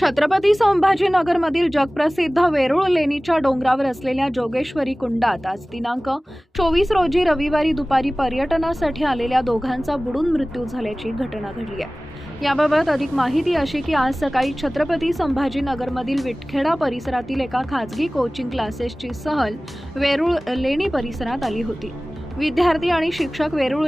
छत्रपती संभाजीनगरमधील जगप्रसिद्ध वेरूळ लेणीच्या डोंगरावर असलेल्या जोगेश्वरी कुंडात आज दिनांक चोवीस रोजी रविवारी दुपारी पर्यटनासाठी आलेल्या दोघांचा बुडून मृत्यू झाल्याची घटना घडली आहे. याबाबत अधिक माहिती अशी की आज सकाळी छत्रपती संभाजीनगरमधील विटखेडा परिसरातील एका खाजगी कोचिंग क्लासेसची सहल वेरूळ लेणी परिसरात आली होती. विद्यार्थी आणि शिक्षक वेरूळ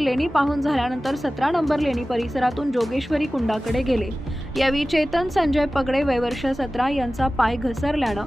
लेणी पाहून झाल्यानंतर सतरा नंबर लेणी परिसरातून जोगेश्वरी कुंडाकडे गेले. यावेळी चेतन संजय पगडे वयवर्ष सतरा यांचा पाय घसरल्यानं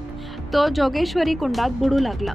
तो जोगेश्वरी कुंडात बुडू लागला.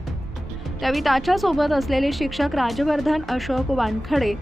त्यावेळी त्याच्यासोबत असलेले शिक्षक राजवर्धन अशोक वानखडे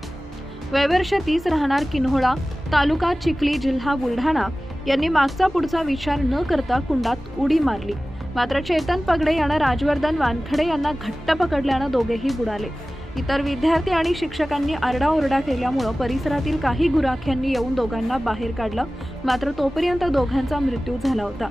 वयवर्ष तीस राहणार किन्होळा तालुका चिखली जिल्हा बुलढाणा यांनी मागचा पुढचा विचार न करता कुंडात उडी मारली. मात्र चेतन पगडे यानं राजवर्धन वानखडे यांना घट्ट पकडल्यानं दोघेही बुडाले. इतर विद्यार्थी आणि शिक्षकांनी आरडाओरडा केल्यामुळं परिसरातील काही गुराख्यांनी येऊन दोघांना बाहेर काढलं. मात्र तोपर्यंत दोघांचा मृत्यू झाला होता.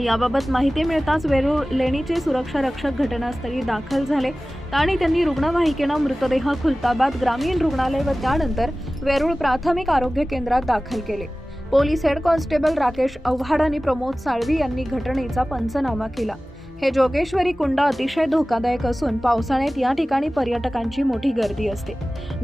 याबाबत माहिती मिळताच वेरूळ लेणीचे सुरक्षा रक्षक घटनास्थळी दाखल झाले. आणि त्यांनी रुग्णवाहिकेनं मृतदेह खुलताबाद ग्रामीण रुग्णालय व त्यानंतर वेरूळ प्राथमिक आरोग्य केंद्रात दाखल केले. Police head constable Rakesh Avhad आणि प्रमोद साळवी यांनी घटनेचा पंचनामा केला. हे जोगेश्वरी कुंड अतिशय धोकादायक असून पावसाळ्यात या ठिकाणी पर्यटकांची मोठी गर्दी असते.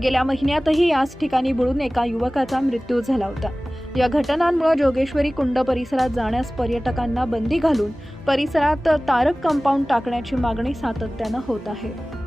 गेल्या महिन्यातही याच ठिकाणी बुडून एका युवकाचा मृत्यू झाला होता. या घटनांमुळे जोगेश्वरी कुंड परिसरात जाण्यास पर्यटकांना बंदी घालून परिसरात तारक कंपाऊंड टाकण्याची मागणी सातत्यानं होत आहे.